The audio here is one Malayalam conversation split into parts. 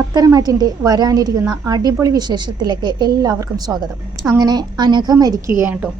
പത്തനംമാറ്റിന്റെ വരാനിരിക്കുന്ന അടിപൊളി വിശേഷത്തിലേക്ക് എല്ലാവർക്കും സ്വാഗതം. അങ്ങനെ അനഘ മരിക്കുകയാണ് കേട്ടോ.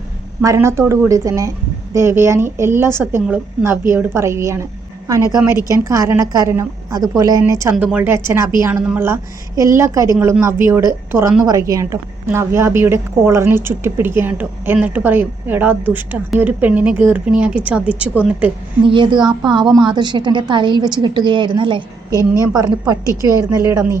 മരണത്തോടുകൂടി തന്നെ ദേവയാനി എല്ലാ സത്യങ്ങളും നവ്യയോട് പറയുകയാണ്. അനഘ മരിക്കാൻ കാരണക്കാരനും അതുപോലെ തന്നെ ചന്തുമോളുടെ അച്ഛൻ അബിയാണെന്നുമുള്ള എല്ലാ കാര്യങ്ങളും നവ്യയോട് തുറന്നു പറയുകയാണ് കേട്ടോ. നവ്യ അബിയുടെ കോളറിനെ ചുറ്റിപ്പിടിക്കുകയാണ് കേട്ടോ. എന്നിട്ട് പറയും എടാ ദുഷ്ട നീ ഒരു പെണ്ണിനെ ഗർഭിണിയാക്കി ചതിച്ചു കൊന്നിട്ട് നീ അത് ആ പാവ ആദർശേട്ടന്റെ തലയിൽ വെച്ച് കെട്ടുകയായിരുന്നല്ലേ എന്നെയും പറഞ്ഞ് പറ്റിക്കുമായിരുന്നല്ലേടാ നീ.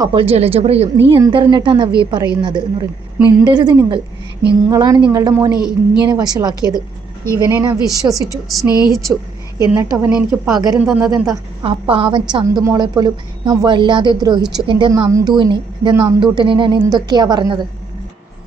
അപ്പോൾ ജലജ പറയും നീ എന്തറിഞ്ഞിട്ടാ നവ്യെ പറയുന്നത്? എന്ന് പറയും മിണ്ടരുത് നിങ്ങൾ. നിങ്ങളാണ് നിങ്ങളുടെ മോനെ ഇങ്ങനെ വഷളാക്കിയത്. ഇവനെ ഞാൻ വിശ്വസിച്ചു സ്നേഹിച്ചു. എന്നിട്ട് അവൻ എനിക്ക് പകരം തന്നത് എന്താ ആ പാവൻ ചന്തുമോളെ പോലും ഞാൻ വല്ലാതെ ദ്രോഹിച്ചു. എന്റെ നന്ദുവിനെ എന്റെ നന്ദൂട്ടനെ ഞാൻ എന്തൊക്കെയാ പറഞ്ഞത്?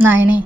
നയനെ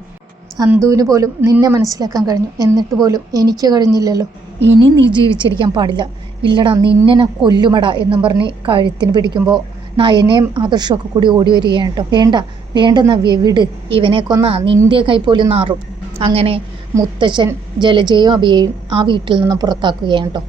നന്ദുവിന് പോലും നിന്നെ മനസ്സിലാക്കാൻ കഴിഞ്ഞു. എന്നിട്ട് പോലും എനിക്ക് കഴിഞ്ഞില്ലല്ലോ. ഇനി നീ ജീവിച്ചിരിക്കാൻ പാടില്ല. ഇല്ലടാ നിന്നെ കൊല്ലുമടാ എന്നും പറഞ്ഞ് കഴുത്തിന് പിടിക്കുമ്പോൾ നയനെയും ആദർശമൊക്കെ കൂടി ഓടി വരികയാണ് കേട്ടോ വേണ്ട വേണ്ട നവ്യ വിട്. ഇവനെ കൊന്നാ നിന്റെ കൈ പോലും നാറും. അങ്ങനെ മുത്തച്ഛൻ ജലജയും അഭിയെയും ആ വീട്ടിൽ നിന്ന് പുറത്താക്കുകയാണ് കേട്ടോ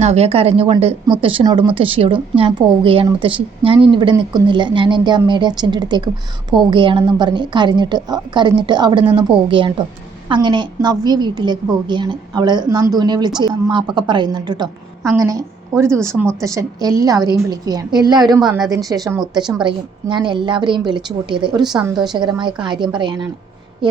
നവ്യ കരഞ്ഞുകൊണ്ട് മുത്തശ്ശനോടും മുത്തശ്ശിയോടും ഞാൻ പോവുകയാണ് മുത്തശ്ശി. ഞാൻ ഇന്നിവിടെ നിൽക്കുന്നില്ല. ഞാൻ എന്റെ അമ്മയുടെ അച്ഛന്റെ അടുത്തേക്കും പോവുകയാണെന്നും പറഞ്ഞ് കരഞ്ഞിട്ട് കരഞ്ഞിട്ട് അവിടെ നിന്ന് പോവുകയാണ് കേട്ടോ അങ്ങനെ നവ്യ വീട്ടിലേക്ക് പോവുകയാണ്. അവൾ നന്ദുവിനെ വിളിച്ച് മാപ്പൊക്കെ പറയുന്നുണ്ട് കേട്ടോ അങ്ങനെ ഒരു ദിവസം മുത്തശ്ശൻ എല്ലാവരെയും വിളിക്കുകയാണ്. എല്ലാവരും വന്നതിന് ശേഷം മുത്തശ്ശൻ പറയും ഞാൻ എല്ലാവരെയും വിളിച്ചു കൂട്ടിയത് ഒരു സന്തോഷകരമായ കാര്യം പറയാനാണ്.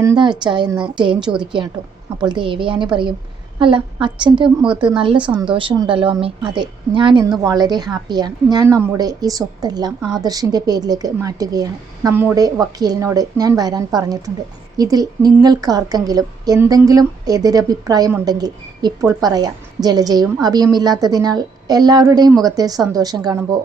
എന്താ വെച്ചാ എന്ന് ജയൻ ചോദിക്കുകയാണ് കേട്ടോ അപ്പോൾ ദേവയാനി പറയും അല്ല അച്ഛന്റെ മുഖത്ത് നല്ല സന്തോഷമുണ്ടല്ലോ അമ്മേ. അതെ ഞാൻ ഇന്ന് വളരെ ഹാപ്പിയാണ്. ഞാൻ നമ്മുടെ ഈ സ്വത്തെല്ലാം ആദർശിന്റെ പേരിലേക്ക് മാറ്റുകയാണ്. നമ്മുടെ വക്കീലിനോട് ഞാൻ വരാൻ പറഞ്ഞിട്ടുണ്ട്. ഇതിൽ നിങ്ങൾക്കാർക്കെങ്കിലും എന്തെങ്കിലും എതിരഭിപ്രായമുണ്ടെങ്കിൽ ഇപ്പോൾ പറയാം. ജലജയും അഭിയുമില്ലാത്തതിനാൽ എല്ലാവരുടെയും മുഖത്തെ സന്തോഷം കാണുമ്പോൾ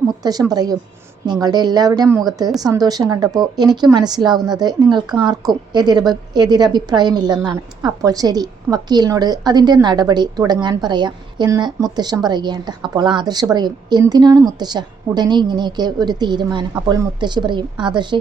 മുത്തശ്ശൻ പറയും നിങ്ങളുടെ എല്ലാവരുടെയും മുഖത്ത് സന്തോഷം കണ്ടപ്പോൾ എനിക്ക് മനസ്സിലാവുന്നത് നിങ്ങൾക്ക് ആർക്കും എതിരഭ എതിരഭിപ്രായമില്ലെന്നാണ്. അപ്പോൾ ശരി വക്കീലിനോട് അതിന്റെ നടപടി തുടങ്ങാൻ പറയാം എന്ന് മുത്തശ്ശൻ പറയുകയാണ് അപ്പോൾ ആദർശ് പറയും എന്തിനാണ് മുത്തശ്ശ? ഉടനെ ഇങ്ങനെയൊക്കെ ഒരു തീരുമാനം. അപ്പോൾ മുത്തശ്ശി പറയും ആദർശ്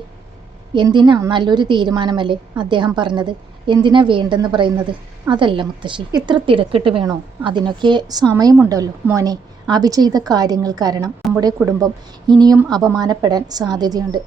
എന്തിനാ നല്ലൊരു തീരുമാനമല്ലേ അദ്ദേഹം പറഞ്ഞത്? എന്തിനാ വേണ്ടെന്ന് പറയുന്നത്? അതല്ല മുത്തശ്ശി ഇത്ര തിരക്കിട്ട് വേണോ? അതിനൊക്കെ സമയമുണ്ടല്ലോ മോനെ. അഭി ചെയ്ത കാര്യങ്ങൾ കാരണം നമ്മുടെ കുടുംബം ഇനിയും അപമാനപ്പെടാൻ സാധ്യതയുണ്ട്.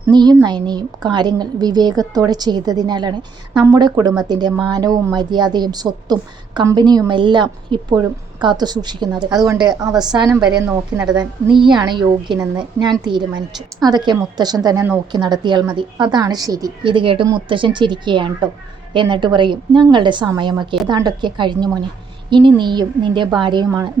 നീയും നയനയും കാര്യങ്ങൾ വിവേകത്തോടെ ചെയ്തതിനാലാണ് നമ്മുടെ കുടുംബത്തിന്റെ മാനവും മര്യാദയും സ്വത്തും കമ്പനിയും എല്ലാം ഇപ്പോഴും കാത്തു സൂക്ഷിക്കുന്നത് അതുകൊണ്ട് അവസാനം വരെ നോക്കി നടത്താൻ നീയാണ് യോഗ്യനെന്ന് ഞാൻ തീരുമാനിച്ചു. അതൊക്കെ മുത്തശ്ശൻ തന്നെ നോക്കി നടത്തിയാൽ മതി. അതാണ് ശരി. ഇത് കേട്ട് മുത്തശ്ശൻ ചിരിക്കുകയാണ് കേട്ടോ എന്നിട്ട് പറയും ഞങ്ങളുടെ സമയമൊക്കെ. ഏതാണ്ടൊക്കെ കഴിഞ്ഞു മോനെ. ഇനി നീയും നിന്റെ ഭാര്യയുമാണ്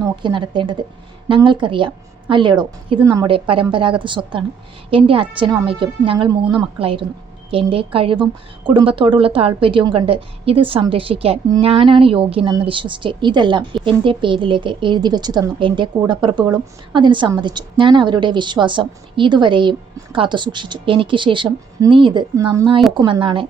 നോക്കി നടത്തേണ്ടത്. ഞങ്ങൾക്കറിയാം. അല്ലേടോ ഇത് നമ്മുടെ പരമ്പരാഗത സ്വത്താണ്. എന്റെ അച്ഛനും അമ്മയ്ക്കും ഞങ്ങൾ മൂന്ന് മക്കളായിരുന്നു. എന്റെ കഴിവും കുടുംബത്തോടുള്ള താല്പര്യവും കണ്ട് ഇത് സംരക്ഷിക്കാൻ ഞാനാണ് യോഗ്യനെന്ന് വിശ്വസിച്ച് ഇതെല്ലാം എന്റെ പേരിലേക്ക് എഴുതി വെച്ചു തന്നു. എന്റെ കൂടപ്പിറപ്പുകളും അതിന് സമ്മതിച്ചു. ഞാൻ അവരുടെ വിശ്വാസം ഇതുവരെയും കാത്തു സൂക്ഷിച്ചു. എനിക്ക് ശേഷം നീ ഇത് നന്നായി നോക്കുമെന്നാണ്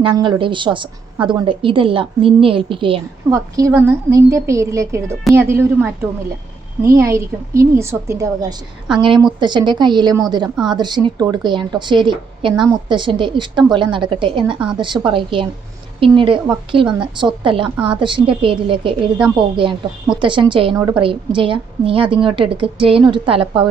ഞങ്ങളുടെ വിശ്വാസം. അതുകൊണ്ട് ഇതെല്ലാം നിന്നെ ഏൽപ്പിക്കുകയാണ്. വക്കീൽ വന്ന് നിന്റെ പേരിലേക്ക് എഴുതും. നീ അതിലൊരു മാറ്റവുമില്ല. നീ ആയിരിക്കും ഇനി ഈ സ്വത്തിന്റെ അവകാശം. അങ്ങനെ മുത്തശ്ശന്റെ കയ്യിലെ മോതിരം ആദർശിന് ഇട്ടുകൊടുക്കുകയാണ് കേട്ടോ ശരി എന്നാൽ മുത്തശ്ശന്റെ ഇഷ്ടം പോലെ നടക്കട്ടെ എന്ന് ആദർശ് പറയുകയാണ്. പിന്നീട് വക്കീൽ വന്ന് സ്വത്തെല്ലാം ആദർശിന്റെ പേരിലേക്ക് എഴുതാൻ പോവുകയാണ് കേട്ടോ മുത്തശ്ശൻ ജയനോട് പറയും ജയ നീ അതിങ്ങോട്ട് എടുക്ക്. ജയൻ ഒരു തലപ്പാവ്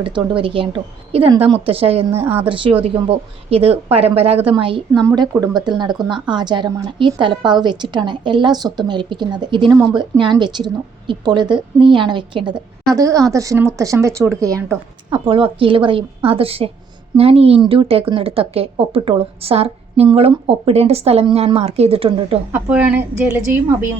എടുത്തുകൊണ്ട് വരികയാണ് കേട്ടോ ഇതെന്താ മുത്തശ്ശ എന്ന് ആദർശ് ചോദിക്കുമ്പോൾ ഇത് പരമ്പരാഗതമായി നമ്മുടെ കുടുംബത്തിൽ നടക്കുന്ന ആചാരമാണ്. ഈ തലപ്പാവ് വെച്ചിട്ടാണ് എല്ലാ സ്വത്തും ഏൽപ്പിക്കുന്നത്. ഇതിനു മുമ്പ് ഞാൻ വെച്ചിരുന്നു. ഇപ്പോൾ ഇത് നീയാണ് വെക്കേണ്ടത്. അത് ആദർശിന് മുത്തശ്ശൻ വെച്ചു കൊടുക്കുകയാണ് കേട്ടോ അപ്പോൾ വക്കീൽ പറയും ആദർശേ ഞാൻ ഈ ഇൻഡു ഇട്ടേക്കുന്നിടത്തൊക്കെ ഒപ്പിട്ടോളൂ. സാർ നിങ്ങളും ഒപ്പിടേണ്ട സ്ഥലം ഞാൻ മാർക്ക് ചെയ്തിട്ടുണ്ട് കേട്ടോ അപ്പോഴാണ് ജലജയും അഭിയും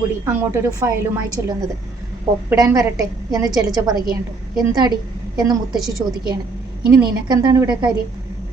കൂടി അങ്ങോട്ടൊരു ഫയലുമായി ചെല്ലുന്നത്. ഒപ്പിടാൻ വരട്ടെ എന്ന് ജലജ പറയുകയാണ് എന്താടി എന്ന് മുത്തശ്ശി ചോദിക്കുകയാണ്. ഇനി നിനക്കെന്താണ് ഇവിടെ കാര്യം?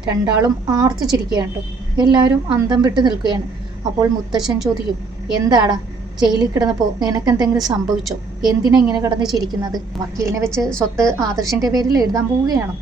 രണ്ടാളും ആർത്തിച്ചിരിക്കുകയാണ് ചിരിക്കുകയാണ് കേട്ടോ എല്ലാവരും അന്തം വിട്ട് നിൽക്കുകയാണ്. അപ്പോൾ മുത്തശ്ശൻ ചോദിക്കും എന്താടാ? ജയിലിൽ കിടന്നപ്പോൾ നിനക്കെന്തെങ്കിലും സംഭവിച്ചോ? എന്തിനാ ഇങ്ങനെ കിടന്ന് ചിരിക്കുന്നത്? വക്കീലിനെ വെച്ച് സ്വത്ത് ആദർശിന്റെ പേരിൽ എഴുതാൻ പോവുകയാണോ?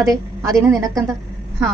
അതെ അതിന് നിനക്കെന്താ? ആ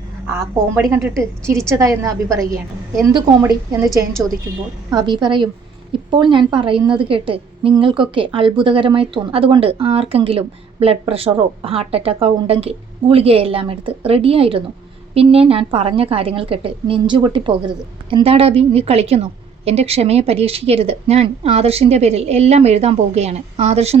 ആ കോമഡി കണ്ടിട്ട് ചിരിച്ചതാ എന്ന് അബി പറയുകയാണ്. എന്ത് കോമഡി? എന്ന് ജയൻ ചോദിക്കുമ്പോൾ അബി പറയും ഇപ്പോൾ ഞാൻ പറയുന്നത് കേട്ട് നിങ്ങൾക്കൊക്കെ അത്ഭുതകരമായി തോന്നും. അതുകൊണ്ട് ആർക്കെങ്കിലും ബ്ലഡ് പ്രഷറോ ഹാർട്ട് അറ്റാക്കോ ഉണ്ടെങ്കിൽ ഗുളികയെല്ലാം എടുത്ത് റെഡിയായിരുന്നു പിന്നെ ഞാൻ പറഞ്ഞ കാര്യങ്ങൾ കേട്ട് നെഞ്ചുപൊട്ടി പോകരുത് എന്താടാ അബി നീ കളിക്കുന്നു? എന്റെ ക്ഷമയെ പരീക്ഷിക്കരുത്. ഞാൻ ആദർശിന്റെ പേരിൽ എല്ലാം എഴുതാൻ പോവുകയാണ്. ആദർശം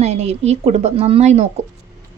നയനയും ഈ കുടുംബം നന്നായി നോക്കും.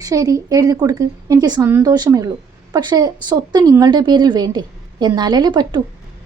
ശരി എഴുതി കൊടുക്ക് എനിക്ക് സന്തോഷമേ ഉള്ളൂ. പക്ഷേ സ്വത്ത് നിങ്ങളുടെ പേരിൽ വേണ്ടേ? എന്നാലല്ലേ പറ്റൂ.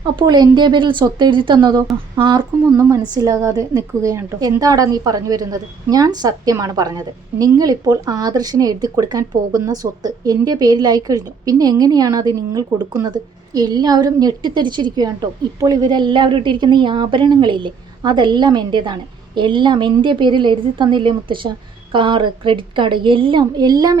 അപ്പോൾ എന്റെ പേരിൽ സ്വത്ത് എഴുതി തന്നതോ? ആർക്കും ഒന്നും മനസ്സിലാകാതെ നിൽക്കുകയാണ് ട്ടോ. എന്താടാ നീ പറഞ്ഞു വരുന്നത്? ഞാൻ സത്യമാണ് പറഞ്ഞത്. നിങ്ങളിപ്പോൾ ആദർശിനെ എഴുതി കൊടുക്കാൻ പോകുന്ന സ്വത്ത് എന്റെ പേരിലായി കഴിഞ്ഞു. പിന്നെ എങ്ങനെയാണ് അത് നിങ്ങൾ കൊടുക്കുന്നത്? എല്ലാവരും ഞെട്ടിത്തെരിച്ചിരിക്കുകയാണ് കേട്ടോ ഇപ്പോൾ ഇവരെല്ലാവരും ഇട്ടിരിക്കുന്ന ഈ ആഭരണങ്ങളില്ലേ? അതെല്ലാം എന്റേതാണ്. എല്ലാം എന്റെ പേരിൽ എഴുതി തന്നില്ലേ മുത്തശ്ശ? കാറ് ക്രെഡിറ്റ് കാർഡ് എല്ലാം എല്ലാം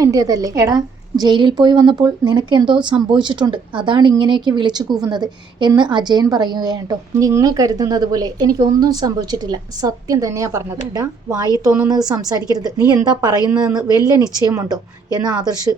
എന്റേതല്ലേ? എടാ ജയിലിൽ പോയി വന്നപ്പോൾ നിനക്ക് എന്തോ സംഭവിച്ചിട്ടുണ്ട്. അതാണ് ഇങ്ങനെയൊക്കെ വിളിച്ചു കൂവുന്നത് എന്ന് അജയൻ പറയുകയാണ് കേട്ടോ. നിങ്ങൾ കരുതുന്നത് പോലെ എനിക്കൊന്നും സംഭവിച്ചിട്ടില്ല. സത്യം തന്നെയാ പറഞ്ഞത്. എടാ വായി തോന്നുന്നത് സംസാരിക്കരുത്. നീ എന്താ പറയുന്നതെന്ന് വല്ല നിശ്ചയമുണ്ടോ എന്ന് ആദർശ്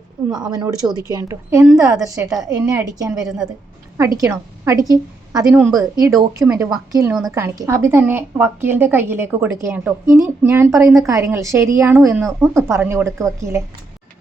അവനോട് ചോദിക്കുകയാണ് കേട്ടോ. എന്താ ആദർശേട്ടാ എന്നെ അടിക്കാൻ വരുന്നത്? അടിക്കണോ? അടിക്ക്. അതിനു മുമ്പ് ഈ ഡോക്യുമെന്റ് വക്കീലിനെ ഒന്ന് കാണിക്കും. അഭി തന്നെ വക്കീലിന്റെ കയ്യിലേക്ക് കൊടുക്കുകയാണ് കേട്ടോ. ഇനി ഞാൻ പറയുന്ന കാര്യങ്ങൾ ശരിയാണോ എന്ന് ഒന്ന് പറഞ്ഞു കൊടുക്കുക വക്കീലെ.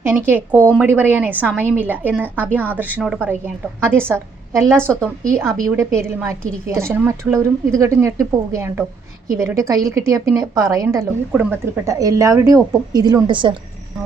എനിക്ക് കോമഡി പറയാനേ സമയമില്ല എന്ന് അഭി ആദർശനോട് പറയുകയാണ് കേട്ടോ. അതെ സാർ എല്ലാ സ്വത്തും ഈ അഭിയുടെ പേരിൽ മാറ്റിയിരിക്കുകയാണ്. അച്ഛനും മറ്റുള്ളവരും ഇത് കേട്ട് ഞെട്ടിപ്പോവുകയാണ് കേട്ടോ. ഇവരുടെ കയ്യിൽ കിട്ടിയാൽ പിന്നെ പറയണ്ടല്ലോ. ഈ കുടുംബത്തിൽപ്പെട്ട എല്ലാവരുടെയും ഒപ്പം ഇതിലുണ്ട് സർ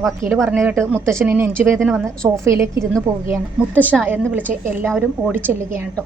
വക്കീൽ പറഞ്ഞു കേട്ട് മുത്തശ്ശന് നെഞ്ചുവേദന വന്ന് സോഫയിലേക്ക് ഇരുന്ന് പോവുകയാണ്. മുത്തശ്ശ എന്ന് വിളിച്ച് എല്ലാവരും ഓടിച്ചെല്ലുകയാണ് കേട്ടോ.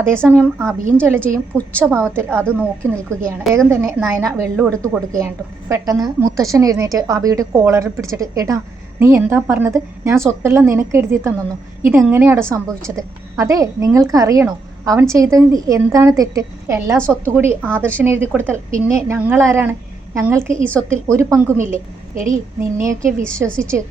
അതേസമയം അബിയും ജലജയും പുച്ഛഭാവത്തിൽ അത് നോക്കി നിൽക്കുകയാണ്. വേഗം തന്നെ നയന വെള്ളം എടുത്തു കൊടുക്കുകയാണ് കേട്ടോ. പെട്ടെന്ന് മുത്തശ്ശൻ എഴുന്നേറ്റ് അബിയുടെ കോളറിൽ പിടിച്ചിട്ട് എടാ നീ എന്താ പറഞ്ഞത്? ഞാൻ സ്വത്തെല്ലാം നിനക്ക് എഴുതി തന്നു ഇതെങ്ങനെയാണ് സംഭവിച്ചത്? അതെ നിങ്ങൾക്ക് അറിയണോ അവൻ ചെയ്തത് എന്താണ് തെറ്റ്? എല്ലാ സ്വത്തു കൂടി ആദർശന് എഴുതി കൊടുത്താൽ പിന്നെ ഞങ്ങളാരാണ്? ഞങ്ങൾക്ക് ഈ സ്വത്തിൽ ഒരു പങ്കുമില്ലേ? എടി നിന്നെയൊക്കെ വിശ്വസിച്ച്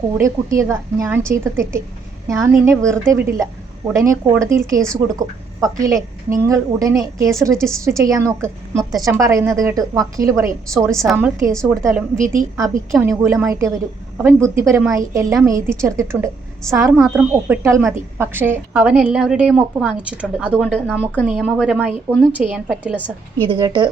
കൂടെ കുട്ടിയതാ ഞാൻ ചെയ്ത തെറ്റ്. ഞാൻ നിന്നെ വെറുതെ വിടില്ല. ഉടനെ കോടതിയിൽ കേസ് കൊടുക്കും. വക്കീലെ നിങ്ങൾ ഉടനെ കേസ് രജിസ്റ്റർ ചെയ്യാൻ നോക്ക്. മുത്തച്ഛൻ പറയുന്നത് കേട്ട് വക്കീൽ പറയും സോറി സാർ നമ്മൾ കേസ് കൊടുത്താലും വിധി അഭിക്ക് അനുകൂലമായിട്ടേ വരൂ. അവൻ ബുദ്ധിപരമായി എല്ലാം എഴുതി ചേർത്തിട്ടുണ്ട്. സാർ മാത്രം ഒപ്പിട്ടാൽ മതി. പക്ഷേ അവൻ എല്ലാവരുടെയും ഒപ്പ് വാങ്ങിച്ചിട്ടുണ്ട്. അതുകൊണ്ട് നമുക്ക് നിയമപരമായി ഒന്നും ചെയ്യാൻ പറ്റില്ല സർ. ഇത് കേട്ട്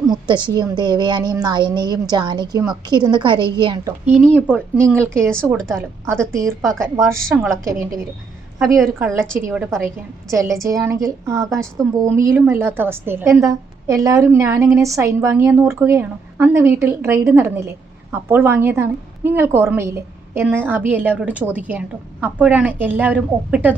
മുത്തശ്ശിയും ദേവയാനിയും നായനെയും ജാനകിയും ഒക്കെ ഇരുന്ന് കരയുകയാണ് കേട്ടോ. ഇനിയിപ്പോൾ നിങ്ങൾ കേസ് കൊടുത്താലും അത് തീർപ്പാക്കാൻ വർഷങ്ങളൊക്കെ വേണ്ടിവരും അവി ഒരു കള്ളച്ചിരിയോട് പറയുകയാണ്. ജലജയാണെങ്കിൽ ആകാശത്തും ഭൂമിയിലും അല്ലാത്ത അവസ്ഥയിൽ എന്താ? എല്ലാവരും ഞാനെങ്ങനെ സൈൻ വാങ്ങിയെന്ന് ഓർക്കുകയാണോ? അന്ന് വീട്ടിൽ റെയ്ഡ് നടന്നില്ലേ? അപ്പോൾ വാങ്ങിയതാണ്. നിങ്ങൾക്ക് ഓർമ്മയില്ലേ? എന്ന് അബി എല്ലാവരോടും ചോദിക്കുകയാണ് അപ്പോഴാണ് എല്ലാവരും ഒപ്പിട്ട്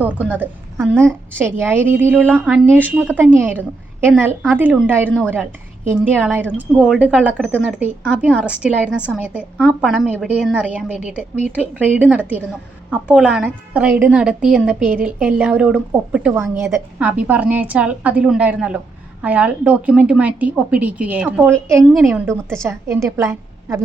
തോർക്കുന്നത് അന്ന് ശരിയായ രീതിയിലുള്ള അന്വേഷണമൊക്കെ തന്നെയായിരുന്നു. എന്നാൽ അതിലുണ്ടായിരുന്ന ഒരാൾ എന്റെ ആളായിരുന്നു. ഗോൾഡ് കള്ളക്കടത്ത് നടത്തി അബി അറസ്റ്റിലായിരുന്ന സമയത്ത് ആ പണം എവിടെയെന്നറിയാൻ വേണ്ടിയിട്ട് വീട്ടിൽ റെയ്ഡ് നടത്തിയിരുന്നു. അപ്പോഴാണ് റെയ്ഡ് നടത്തി എന്ന പേരിൽ എല്ലാവരോടും ഒപ്പിട്ട് വാങ്ങിയത്. അബി പറഞ്ഞയച്ചാൽ അതിലുണ്ടായിരുന്നല്ലോ. അയാൾ ഡോക്യുമെന്റ് മാറ്റി ഒപ്പിടിക്കുകയായിരുന്നു. അപ്പോൾ എങ്ങനെയുണ്ട് മുത്തച്ഛ? എന്റെ പ്ലാൻ? അഭി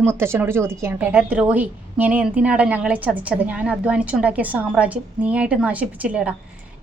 മുത്തച്ഛനോട് ചോദിക്കുകയാണ്. എടാ ദ്രോഹി ഇങ്ങനെ എന്തിനാടാ ഞങ്ങളെ ചതിച്ചത്? ഞാൻ അധ്വാനിച്ചുണ്ടാക്കിയ സാമ്രാജ്യം നീയായിട്ട് നശിപ്പിച്ചില്ലേടാ.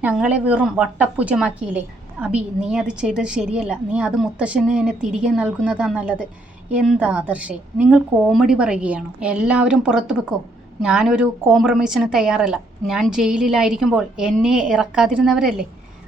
ഞങ്ങളെ വെറും വട്ടപ്പൂജമാക്കിയില്ലേ അബി നീ അത് ചെയ്തത് ശരിയല്ല. നീ അത് മുത്തശ്ശന് തന്നെ തിരികെ നൽകുന്നതാ നല്ലത്. എന്താ ആദർശേ? നിങ്ങൾ കോമഡി പറയുകയാണോ? എല്ലാവരും പുറത്തു വെക്കോ ഞാനൊരു കോംപ്രമൈസിന് തയ്യാറല്ല. ഞാൻ ജയിലിലായിരിക്കുമ്പോൾ എന്നെ ഇറക്കാതിരുന്നവരല്ലേ?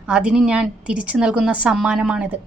അതിന് ഞാൻ തിരിച്ചു നൽകുന്ന സമ്മാനമാണിത്.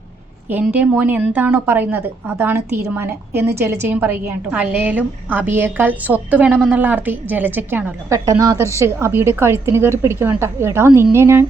എന്റെ മോൻ എന്താണോ പറയുന്നത് അതാണ് തീരുമാനം എന്ന് ജലജയും പറയുകയാണ്. അല്ലേലും അബിയേക്കാൾ സ്വത്ത് വേണമെന്നുള്ള ആർത്തി ജലജയ്ക്കാണല്ലോ. പെട്ടെന്ന് ആദർശ് അബിയുടെ കഴുത്തിന് കയറി പിടിക്കുന്നുണ്ട എടാ നിന്നെ ഞാൻ.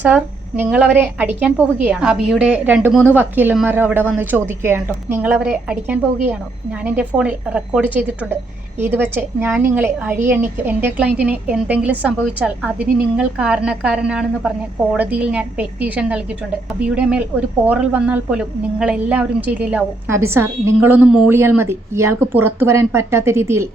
സാർ നിങ്ങൾ അവരെ അടിക്കാൻ പോവുകയാണ്. അബിയുടെ രണ്ട് മൂന്ന് വക്കീലന്മാർ അവിടെ വന്ന് ചോദിക്കുകയാണ് നിങ്ങൾ അവരെ അടിക്കാൻ പോവുകയാണോ? ഞാൻ എന്റെ ഫോണിൽ റെക്കോർഡ് ചെയ്തിട്ടുണ്ട്. ഇത് വെച്ച് ഞാൻ നിങ്ങളെ അഴിയെണ്ണിക്കും. എന്റെ ക്ലയന്റിന് എന്തെങ്കിലും സംഭവിച്ചാൽ അതിന് നിങ്ങൾ കാരണക്കാരനാണെന്ന് പറഞ്ഞ് കോടതിയിൽ ഞാൻ പെറ്റീഷൻ നൽകിയിട്ടുണ്ട്. അബിയുടെ മേൽ ഒരു പോറൽ വന്നാൽ പോലും നിങ്ങൾ എല്ലാവരും ജയിലിലാവും. അബി സാർ നിങ്ങളൊന്ന് മൂളിയാൽ മതി. ഇയാൾക്ക് പുറത്തു വരാൻ പറ്റാത്ത രീതിയിൽ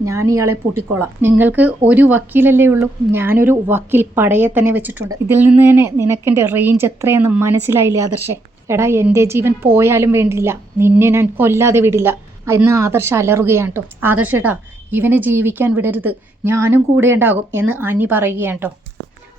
ഞാൻ ഇയാളെ പൂട്ടിക്കോളാം. നിങ്ങൾക്ക് ഒരു വക്കീലല്ലേ ഉള്ളൂ. ഞാനൊരു വക്കീൽ പടയെ തന്നെ വെച്ചിട്ടുണ്ട്. ഇതിൽ നിന്ന് തന്നെ നിനക്കെന്റെ റേഞ്ച് എത്രയെന്ന് മനസ്സിലായില്ലേ ആദർശേ? എടാ എന്റെ ജീവൻ പോയാലും വേണ്ടില്ല. നിന്നെ ഞാൻ കൊല്ലാതെ വിടില്ല. എന്ന് ആദർശ അലറുകയാണ് കേട്ടോ ആദർശേട്ടാ ഇവനെ ജീവിക്കാൻ വിടരുത്. ഞാനും കൂടെ ഉണ്ടാകും എന്ന് അനി പറയുകയാണ് കേട്ടോ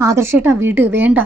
ആദർശേട്ടാ വിട് വേണ്ട.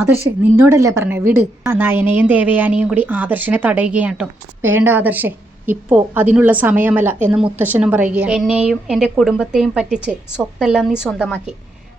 ആദർശ് നിന്നോടല്ലേ പറഞ്ഞേ വിട്. നയനയും ദേവയാനിയും കൂടി ആദർശനെ തടയുകയാണ് കേട്ടോ വേണ്ട ആദർശേ ഇപ്പോ അതിനുള്ള സമയമല്ല എന്ന് മുത്തശ്ശനും പറയുകയാണ്. എന്നെയും എന്റെ കുടുംബത്തെയും പറ്റിച്ച് സ്വത്തെല്ലാം നീ സ്വന്തമാക്കി.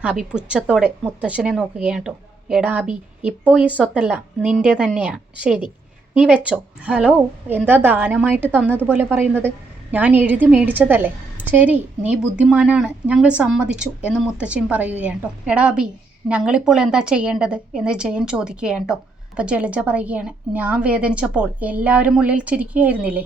അബി പുച്ഛത്തോടെ മുത്തശ്ശനെ നോക്കുകയാണ് കേട്ടോ എടാ അബി ഇപ്പോൾ ഈ സ്വത്തെല്ലാം നിന്റെ തന്നെയാണ് ശരി. നീ വെച്ചോ. ഹലോ എന്താ ദാനമായിട്ട് തന്നതുപോലെ പറയുന്നത്? ഞാൻ എഴുതി മേടിച്ചതല്ലേ? ശരി നീ ബുദ്ധിമാനാണ്. ഞങ്ങൾ സമ്മതിച്ചു എന്ന് മുത്തച്ഛൻ പറയുകയാണ് കേട്ടോ. എടാ അബി ഞങ്ങളിപ്പോൾ എന്താ ചെയ്യേണ്ടത് എന്ന് ജയൻ ചോദിക്കുകയാണ് കേട്ടോ. അപ്പോൾ ജലജ പറയുകയാണ് ഞാൻ വേദനിച്ചപ്പോൾ എല്ലാവരും ഉള്ളിൽ ചിരിക്കുകയായിരുന്നില്ലേ?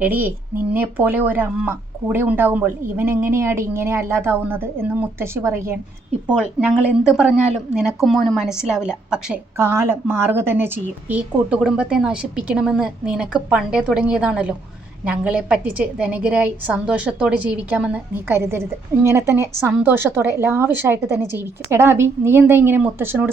എടിയേ നിന്നെപ്പോലെ ഒരമ്മ കൂടെ ഉണ്ടാവുമ്പോൾ ഇവൻ എങ്ങനെയാടി ഇങ്ങനെ അല്ലാതാവുന്നത് എന്ന് മുത്തശ്ശി പറയുകയാണ്. ഇപ്പോൾ ഞങ്ങൾ എന്ത് പറഞ്ഞാലും നിനക്കും മോനും മനസ്സിലാവില്ല. പക്ഷേ കാലം മാറുക തന്നെ ചെയ്യും. ഈ കൂട്ടുകുടുംബത്തെ നശിപ്പിക്കണമെന്ന് നിനക്ക് പണ്ടേ തുടങ്ങിയതാണല്ലോ. ഞങ്ങളെ പറ്റിച്ച് ധനികരായി സന്തോഷത്തോടെ ജീവിക്കാമെന്ന് നീ കരുതരുത്. ഇങ്ങനെ തന്നെ സന്തോഷത്തോടെ ലാവിഷായിട്ട് തന്നെ ജീവിക്കും. എടാ അബി നീ എന്താ ഇങ്ങനെ മുത്തശ്ശനോട്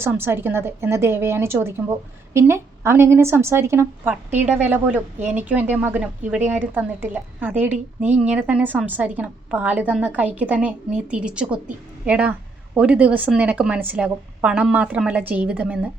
സംസാരിക്കുന്നത് എന്ന് ദേവയാനി ചോദിക്കുമ്പോൾ പിന്നെ അവൻ എങ്ങനെ സംസാരിക്കണം? പട്ടിയുടെ വില പോലും എനിക്കും എന്റെ മകനും ഇവിടെ ആരും തന്നിട്ടില്ല. അതേടി നീ ഇങ്ങനെ തന്നെ സംസാരിക്കണം. പാൽ തന്ന കൈക്ക് തന്നെ നീ തിരിച്ചു കൊത്തി. എടാ ഒരു ദിവസം നിനക്ക് മനസ്സിലാകും. പണം മാത്രമല്ല ജീവിതമെന്ന്.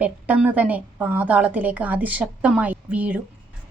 പെട്ടെന്ന് തന്നെ പാതാളത്തിലേക്ക് അതിശക്തമായി വീഴും.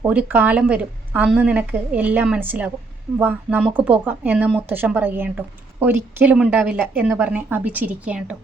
ഒരു കാലം വരും അന്ന് നിനക്ക് എല്ലാം മനസ്സിലാകും. വാ നമുക്ക് പോകാം എന്ന് മുത്തശ്ശൻ പറയുകയാണ് കേട്ടോ. ഒരിക്കലും ഉണ്ടാവില്ല എന്ന് പറഞ്ഞ് അഭിച്ചിരിക്കുകയാണ് കേട്ടോ.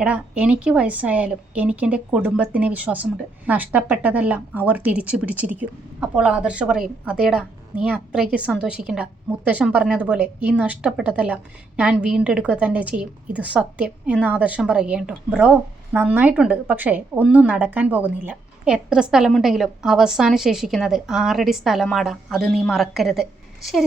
എടാ എനിക്ക് വയസ്സായാലും എനിക്കെന്റെ കുടുംബത്തിന് വിശ്വാസമുണ്ട്. നഷ്ടപ്പെട്ടതെല്ലാം അവർ തിരിച്ചു പിടിച്ചിരിക്കും. അപ്പോൾ ആദർശ പറയും അതേടാ നീ അത്രയ്ക്ക് സന്തോഷിക്കണ്ട. മുത്തശ്ശൻ പറഞ്ഞതുപോലെ ഈ നഷ്ടപ്പെട്ടതെല്ലാം ഞാൻ വീണ്ടെടുക്കുക തന്നെ ചെയ്യും. ഇത് സത്യം എന്ന് ആദർശം പറയുകയുണ്ടോ ബ്രോ നന്നായിട്ടുണ്ട് പക്ഷേ ഒന്നും നടക്കാൻ പോകുന്നില്ല. എത്ര സ്ഥലമുണ്ടെങ്കിലും അവസാന ശേഷിക്കുന്നത് ആറടി സ്ഥലമാടാ. അത് നീ മറക്കരുത്. ശരി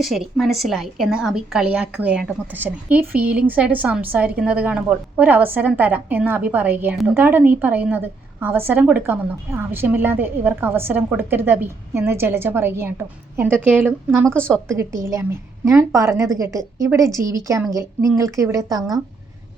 ശരി. മനസ്സിലായി എന്ന് അബി കളിയാക്കുകയാണ് മുത്തച്ഛനെ ഈ ഫീലിങ്സ് ആയിട്ട് സംസാരിക്കുന്നത് കാണുമ്പോൾ ഒരു അവസരം തരാം എന്ന് അബി പറയുകയാണ്. എന്താണ് നീ പറയുന്നത്? അവസരം കൊടുക്കാമെന്നോ? ആവശ്യമില്ലാതെ ഇവർക്ക് അവസരം കൊടുക്കരുത് അബി എന്ന് ജലജ പറയുകയാണ് കേട്ടോ. എന്തൊക്കെയായാലും നമുക്ക് സ്വത്ത് കിട്ടിയില്ല അമ്മേ? ഞാൻ പറഞ്ഞത് കേട്ട് ഇവിടെ ജീവിക്കാമെങ്കിൽ നിങ്ങൾക്ക് ഇവിടെ തങ്ങാം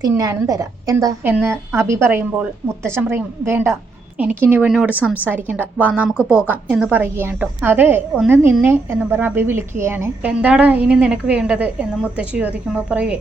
തിന്നാനും തരാം. എന്താ? എന്ന് അബി പറയുമ്പോൾ മുത്തച്ഛൻ പറയും വേണ്ട എനിക്കിനി ഇവനോട് സംസാരിക്കണ്ട. വാ നമുക്ക് പോകാം എന്ന് പറയുകയാണ് കേട്ടോ അതെ ഒന്ന് നിന്നെ എന്ന് പറഞ്ഞ് അഭി വിളിക്കുകയാണ്. എന്താണ് ഇനി നിനക്ക് വേണ്ടത് എന്ന് മുത്തശ്ശി ചോദിക്കുമ്പോൾ പറയുവേ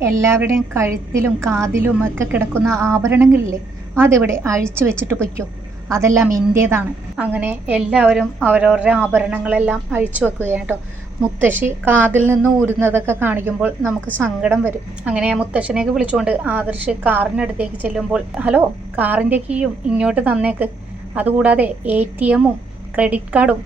എല്ലാവരുടെയും കഴുത്തിലും കാതിലും ഒക്കെ കിടക്കുന്ന ആഭരണങ്ങളില്ലേ അതെവിടെ അഴിച്ചു വെച്ചിട്ട് പൊയ്ക്കോ. അതെല്ലാം ഇന്ത്യതാണ് അങ്ങനെ എല്ലാവരും അവരവരുടെ ആഭരണങ്ങളെല്ലാം അഴിച്ചു വെക്കുകയാണ് കേട്ടോ. മുത്തശ്ശി കാതിൽ നിന്ന് ഊരുന്നതൊക്കെ കാണിക്കുമ്പോൾ നമുക്ക് സങ്കടം വരും. അങ്ങനെ ആ മുത്തശ്ശനെയൊക്കെ വിളിച്ചുകൊണ്ട് ആദർശ് കാറിനടുത്തേക്ക് ചെല്ലുമ്പോൾ ഹലോ കാറിന്റെ കീയും ഇങ്ങോട്ട് തന്നേക്ക്. അതുകൂടാതെ എ ടി എമ്മും ക്രെഡിറ്റ് കാർഡും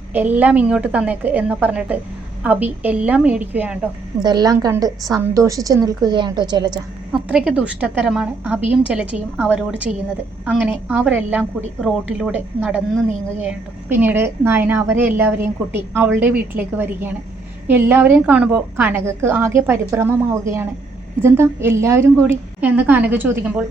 എല്ലാം ഇങ്ങോട്ട് തന്നേക്ക് എന്ന് പറഞ്ഞിട്ട് അബി എല്ലാം മേടിക്കുകയാണ്? കേട്ടോ ഇതെല്ലാം കണ്ട് സന്തോഷിച്ച് നിൽക്കുകയാണ് കേട്ടോ അത്രയ്ക്ക് ദുഷ്ടത്തരമാണ് അബിയും ജലജയും അവരോട് ചെയ്യുന്നത്. അങ്ങനെ അവരെല്ലാം കൂടി റോഡിലൂടെ നടന്നു നീങ്ങുകയാണ് കേട്ടോ പിന്നീട് നായന അവരെ എല്ലാവരെയും കൂട്ടി അവളുടെ വീട്ടിലേക്ക് വരികയാണ്. എല്ലാവരെയും കാണുമ്പോൾ കനകക്ക് ആകെ പരിഭ്രമമാവുകയാണ്. ഇതെന്താ എല്ലാവരും കൂടി? എന്ന് കനക ചോദിക്കുമ്പോൾ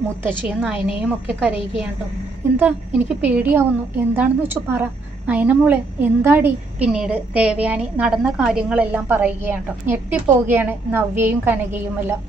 മുത്തശ്ശിയും നയനയും ഒക്കെ കരയുകയാണ് കേട്ടോ എന്താ എനിക്ക് പേടിയാവുന്നു? എന്താണെന്ന് വെച്ചു പറ. നയനമോളെ എന്താടി? പിന്നീട് ദേവയാനി നടന്ന കാര്യങ്ങളെല്ലാം പറയുകയാണ് ഞെട്ടിപ്പോവുകയാണ് നവ്യയും കനകയുമെല്ലാം.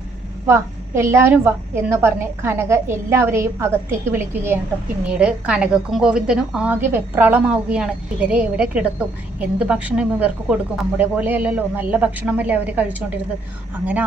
വാ എല്ലാവരും വാ എന്ന് പറഞ്ഞ് കനക എല്ലാവരെയും അകത്തേക്ക് വിളിക്കുകയാണ്. പിന്നീട് കനകക്കും ഗോവിന്ദനും ആകെ വെപ്രാളമാവുകയാണ്. ഇവരെ എവിടെ കിടത്തും? എന്ത് ഭക്ഷണം ഇവർക്ക് കൊടുക്കും? നമ്മുടെ പോലെയല്ലല്ലോ. നല്ല ഭക്ഷണമല്ലേ അവർ കഴിച്ചുകൊണ്ടിരുന്നത് അങ്ങനെ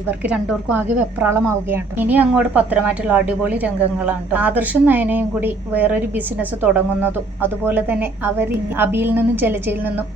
ഇവർക്ക് രണ്ടുപേർക്കും ആകെ വെപ്രാളമാവുകയാണ്. ഇനി അങ്ങോട്ട് പത്രമായിട്ടുള്ള അടിപൊളി രംഗങ്ങളാണ്. ആദർശം നയനയും കൂടി വേറൊരു ബിസിനസ് തുടങ്ങുന്നതും. അതുപോലെ തന്നെ അവർ അബിയിൽ നിന്നും ജലജയിൽ നിന്നും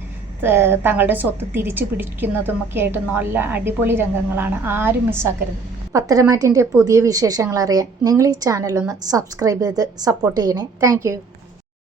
തങ്ങളുടെ സ്വത്ത് തിരിച്ചു പിടിക്കുന്നതുമൊക്കെ ആയിട്ട് നല്ല അടിപൊളി രംഗങ്ങളാണ്. ആരും മിസ്സാക്കരുത് പത്തരമാറ്റിന്റെ പുതിയ വിശേഷങ്ങൾ അറിയാൻ നിങ്ങൾ ഈ ചാനലൊന്ന് സബ്സ്ക്രൈബ് ചെയ്ത് സപ്പോർട്ട് ചെയ്യണേ. താങ്ക്